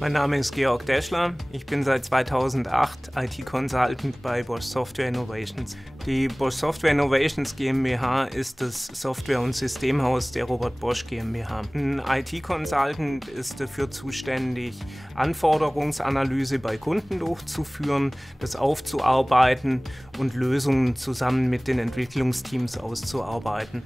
Mein Name ist Georg Deschler. Ich bin seit 2008 IT-Consultant bei Bosch Software Innovations. Die Bosch Software Innovations GmbH ist das Software- und Systemhaus der Robert Bosch GmbH. Ein IT-Consultant ist dafür zuständig, Anforderungsanalyse bei Kunden durchzuführen, das aufzuarbeiten und Lösungen zusammen mit den Entwicklungsteams auszuarbeiten.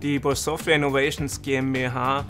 Die Bosch Software Innovations GmbH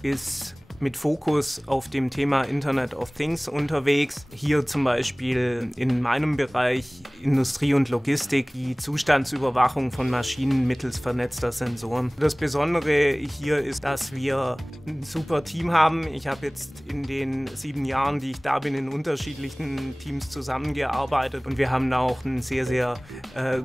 ist mit Fokus auf dem Thema Internet of Things unterwegs. Hier zum Beispiel in meinem Bereich Industrie und Logistik die Zustandsüberwachung von Maschinen mittels vernetzter Sensoren. Das Besondere hier ist, dass wir ein super Team haben. Ich habe jetzt in den sieben Jahren, die ich da bin, in unterschiedlichen Teams zusammengearbeitet und wir haben auch einen sehr, sehr äh,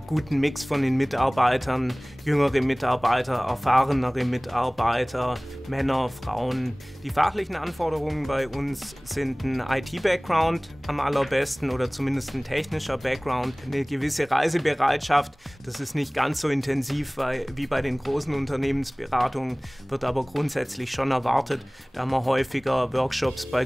guten Mix von den Mitarbeitern, jüngere Mitarbeiter, erfahrenere Mitarbeiter, Männer, Frauen, die fachlichen Anforderungen bei uns sind ein IT-Background am allerbesten oder zumindest ein technischer Background, eine gewisse Reisebereitschaft. Das ist nicht ganz so intensiv wie bei den großen Unternehmensberatungen, wird aber grundsätzlich schon erwartet, da man häufiger Workshops bei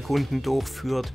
Kunden durchführt.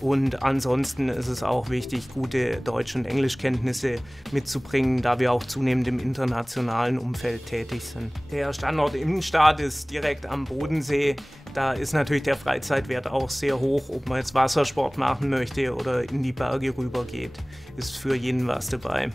Und ansonsten ist es auch wichtig, gute Deutsch- und Englischkenntnisse mitzubringen, da wir auch zunehmend im internationalen Umfeld tätig sind. Der Standort Innenstadt ist direkt am Bodensee. Da ist natürlich der Freizeitwert auch sehr hoch. Ob man jetzt Wassersport machen möchte oder in die Berge rüber geht, ist für jeden was dabei.